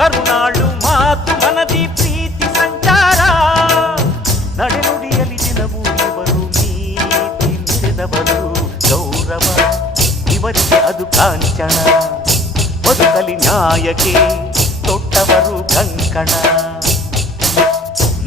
ಕರುಣಾಳು ಮಾತು ಮನದಿ ಪ್ರೀತಿ ಸಂಚಾರ ನಡೆನುಡಿಯಲ್ಲಿ ದಿನವೂ ಇವರು ನೀತಿ ಮಿಡಿದವರು ಗೌರವ ಇವರಿಗೆ ಅದು ಕಾಂಚನ ಬದುಕಲಿ ನ್ಯಾಯಕ್ಕೆ ತೊಟ್ಟವರು ಕಂಕಣ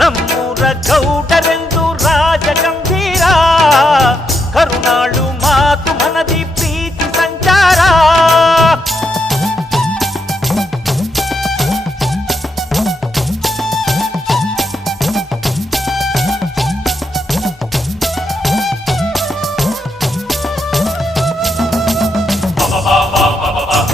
ನಮ್ಮೂರ ಗೌಡರೆಂದು ರಾಜ ಗಂಭೀರ ಕರುಣಾಳು ಮಾತು ಮನದಿ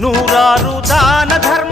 నూరారు దాన ధర్మ